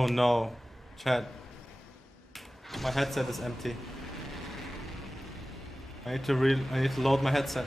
Oh no. Chat. My headset is empty. I need to re I need to load my headset.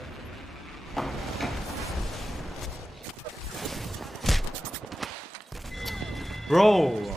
Bro!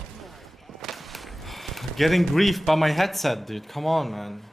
Getting grief by my headset, dude. Come on, man.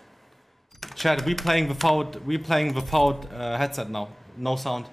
Chat, we playing without we playing without uh, headset now. No sound.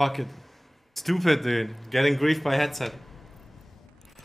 Fuck it. Stupid, dude. Getting grief by headset.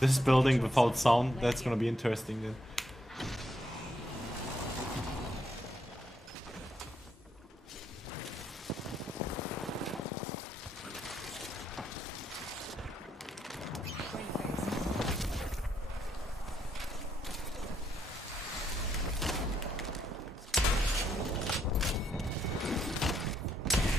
This building without sound, that's gonna be interesting, then.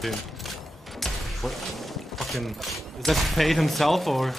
Dude. What? Fucking. Is that paid himself or?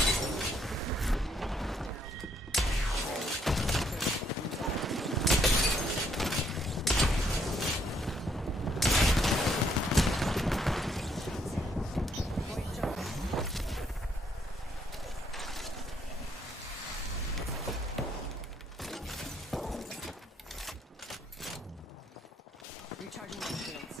Recharging my shields.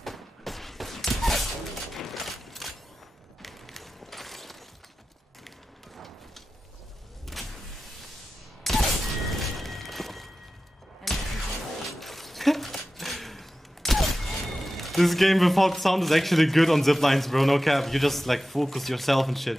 This game without sound is actually good on ziplines, bro. No cap. You just like focus yourself and shit.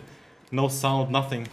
No sound, nothing.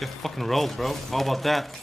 Get fucking rolled, bro. How about that?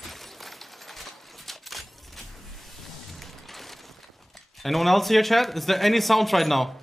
Anyone else here, chat? Is there any sound right now?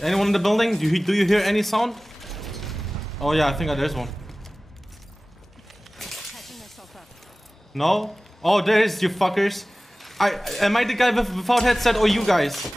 Anyone in the building? Do you, do you hear any sound? Oh yeah, I think there's one. No? Oh, there is, you fuckers. I am I the guy with, without headset or you guys?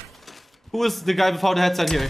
Who is the guy without headset here?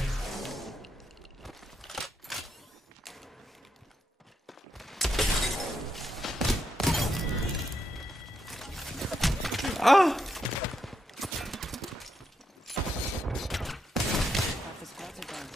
Ah! Half the squads are done.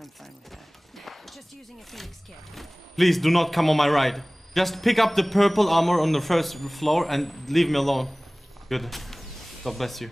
I'm fine with that. Just using a phoenix kit. Please do not come on my ride. Just pick up the purple armor on the first floor and leave me alone. Good. God bless you.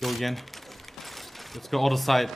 Go again. Let's go other side.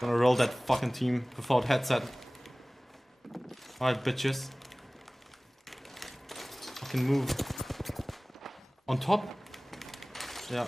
Gonna roll that fucking team without headset. Alright, bitches. Fucking move. On top? Yeah.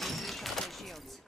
Recharge my shields.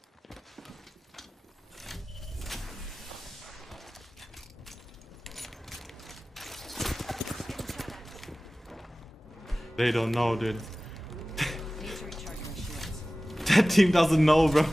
They don't know, dude. Need to recharge my shields. That team doesn't know, bro.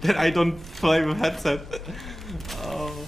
that I don't play with headset. Oh.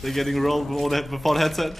They're getting rolled without, that, without headset.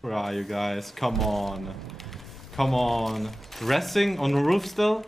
Where are you guys? Come on. Come on. Resting on the roof still?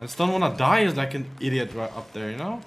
I just don't wanna die like an idiot right up there, you know?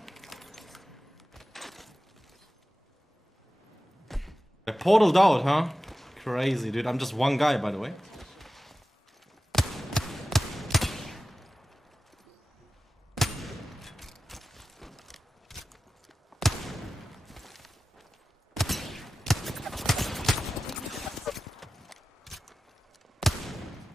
I portaled out, huh? Crazy, dude. I'm just one guy, by the way.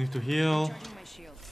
Need to heal. Recharging my shields.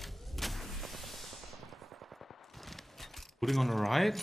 Putting on the right.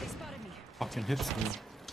They spotted me. Fucking hits me.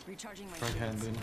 Recharging my Right shields. hand in.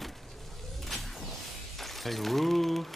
Take a roof.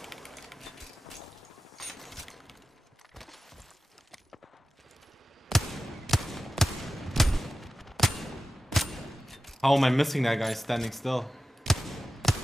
How am I missing that guy standing still?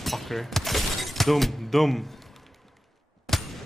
Fuck. Okay. Doom, doom.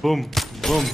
Boom, boom.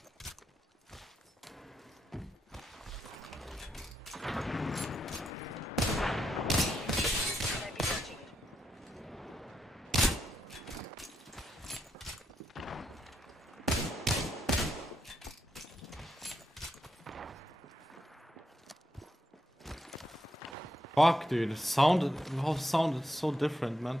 Fuck, dude. Sound, the whole sound is so different, man.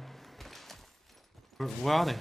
Where, where are they?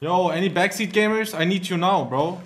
Yo, any backseat gamers? I need you now, bro.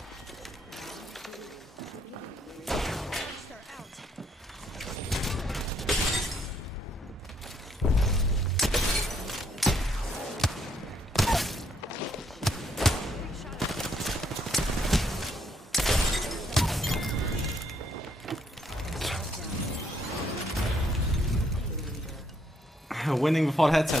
Winning without headset.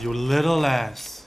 You little ass.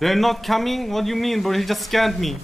They're not coming? What do you mean, bro? He just scanned me.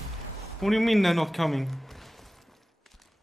What do you mean they're not coming?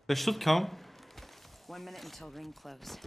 They should come. One minute until ring close.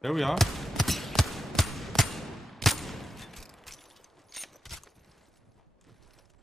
There we are.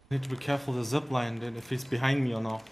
Need to be careful the zip line, dude, if he's behind me or not.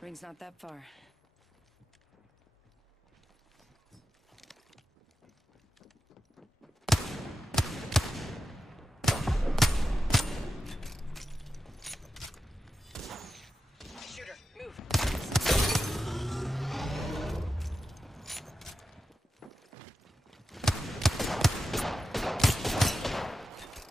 Ring's not that far.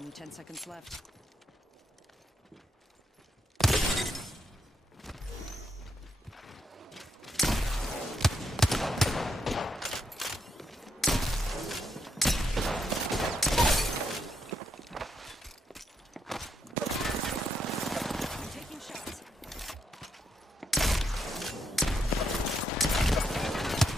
Only 10 seconds left.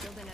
Killed an.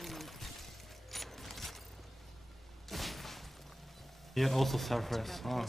He had also self-res. Got Oh.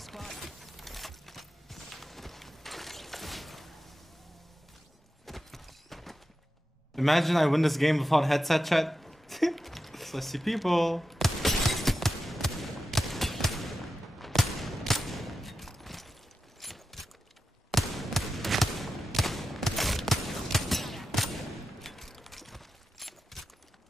Imagine I win this game without headset chat. so I see people.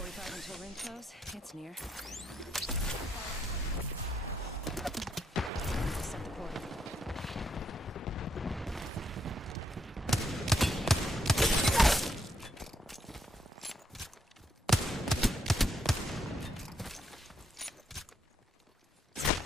45 until ring close. It's near. Set the portal.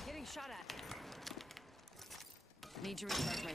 Getting shot at. Need to recharge my.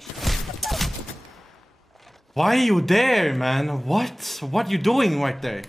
Why are you there, man? What? What are you doing right there?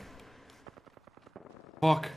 Fuck.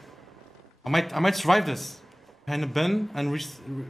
I might I might survive this. Pen a bin and re re-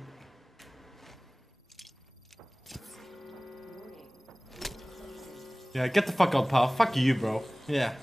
Yeah, get the fuck out, pal. Fuck you, bro. Yeah.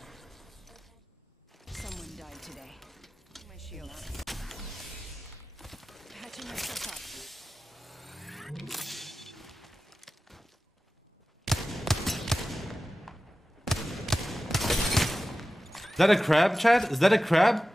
Someone died today. My shield. Patching myself up. Is that a crab, chat? Is that a crab?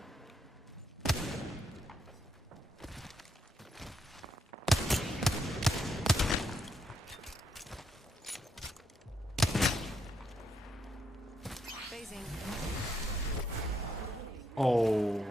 Oh.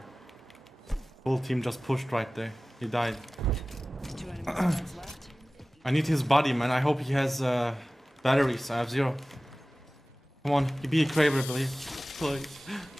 Full team just pushed right there. He died. Two enemy squads left. I need his body, man. I hope he has uh, batteries. I have zero. Come on, he be a craver, please. Please.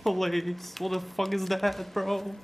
Please. What the fuck is that, bro?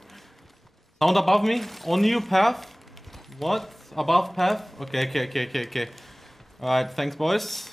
Sound above me? On you, path? What? Above path? Okay, okay, okay, okay, okay. Alright, thanks, boys.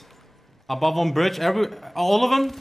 Above on bridge, every all of them?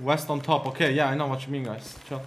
West on top. Okay, yeah, I know what you mean, guys. Chill.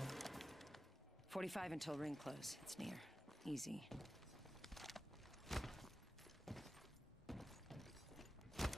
45 until ring close. It's near. Easy.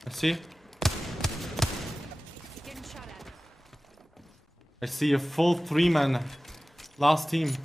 I see. Getting shot at. I see a full three-man last team. I'm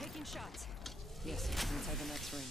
taking shots. Yes, inside the next ring.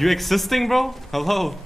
You existing, bro? Hello.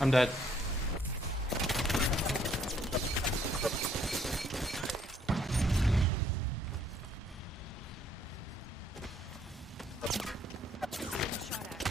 I'm dead. Getting shot at.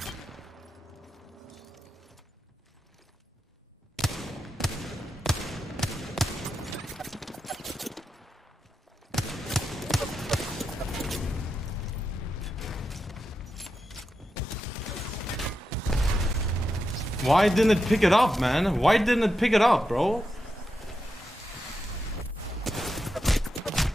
Why didn't it pick it up, man? Why didn't it pick it up, bro?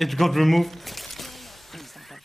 It got removed. Things not that.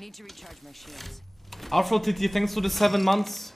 Need to recharge my shields. Afro TT, thanks to the seven months.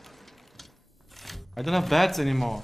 I don't have bats anymore.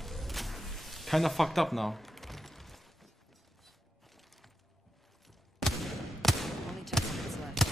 Kinda fucked up now. Only 10 seconds left.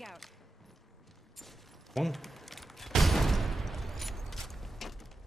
Frag out. Oh.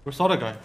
Where's the other guy?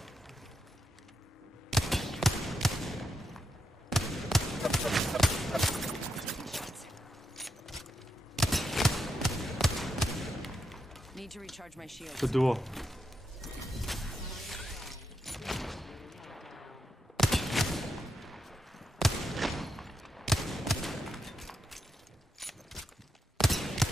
Need to recharge my shields. The duo.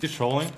He's trolling.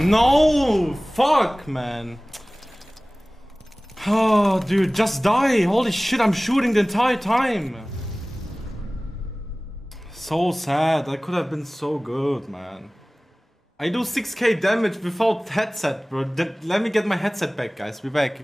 No! Fuck, man. Oh, dude, just die. Holy shit, I'm shooting the entire time. So sad. That could have been so good, man. I do 6k damage without headset, bro. Let me get my headset back, guys. We're back.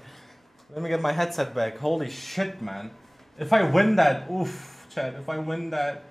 Let me get my headset back. Holy shit, man. If I win that, oof, chat. If I win that.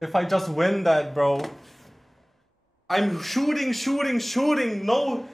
If I just win that, bro. I'm shooting, shooting, shooting. No,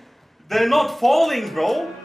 they're not falling, bro.